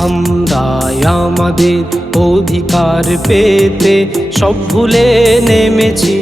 আমাদের অধিকার পেতে সব ভুলে নেমেছি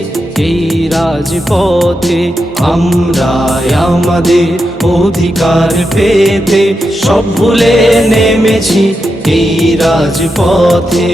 এই রাজপথে। আমরা আমাদের অধিকার পেতে সব ভুলে নেমেছি এই রাজপথে।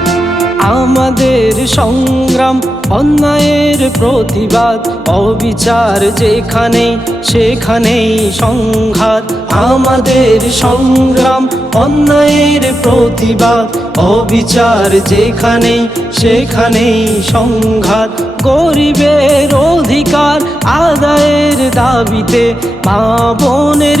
আমাদের সংগ্রাম অন্যায়ের প্রতিবাদ অবিচার যেখানে সেখানেই সংঘাত। আমাদের সংগ্রাম অন্যায়ের প্রতিবাদ, অবিচার যেখানে সেখানেই সংঘাত। গরিবের অধিকার আদায়ের দাবিতে মা বোনের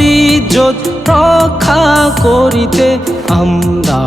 ইজ্জত রক্ষা করিতে আমরা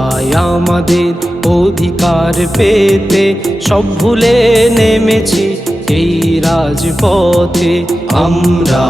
আমাদের অধিকার পেতে সব ভুলে নেমেছি। এই রাজপথে আমরা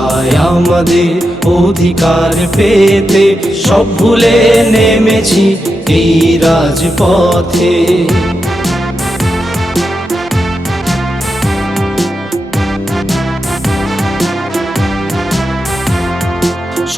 আমাদের অধিকার পেতে সব ভুলে নেমেছি এই রাজপথে।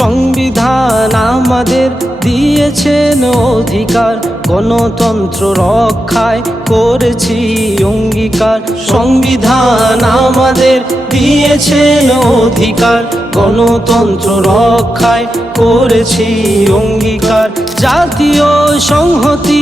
সংবিধান আমাদের দিয়েছেন অধিকার, গণতন্ত্র রক্ষায় করেছি অঙ্গীকার। সংবিধান আমাদের দিয়েছেন অধিকার, গণতন্ত্র রক্ষায় করেছি অঙ্গীকার। জাতীয় সংহতি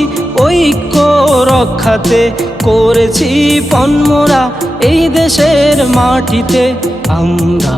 রক্ষাতে করেছি পন্মরা এই দেশের মাটিতে। আমরা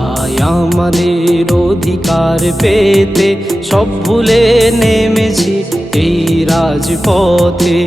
আমাদের অধিকার পেতে সব ভুলে নেমেছি এই রাজপথে।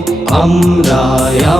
আমরা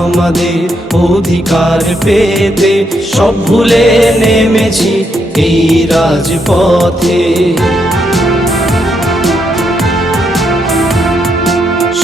আমাদের অধিকার পেতে সব ভুলে নেমেছি এই রাজপথে।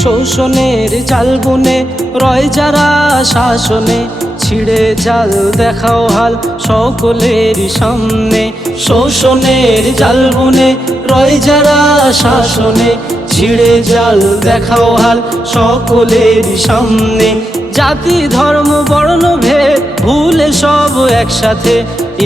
শোষণের জাল বুনে রয় যারা শাসনে, ছিঁড়ে জাল দেখাও হাল সকলের সামনে। শোষণের জাল বুনে রয় যারা শাসনে, ছিঁড়ে জাল দেখাও হাল সকলের সামনে। জাতি, ধর্ম, বর্ণ, ভেদ, ভুলে সব একসাথে।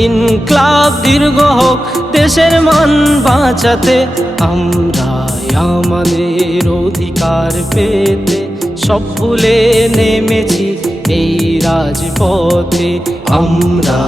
ইনক্লাব, দীর্ঘ হোক, দেশের মান বাঁচাতে আমরা আমাদের অধিকার পেতে সব ভুলে নেমেছি এই রাজপথে। আমরা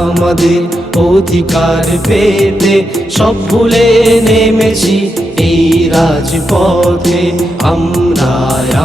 আমাদের অধিকার পেতে সব ভুলে নেমেছি এই রাজপথে। আমরা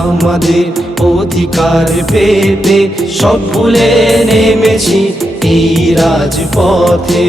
আমাদের অধিকার পেতে সব ভুলে নেমেছি এই রাজপথে।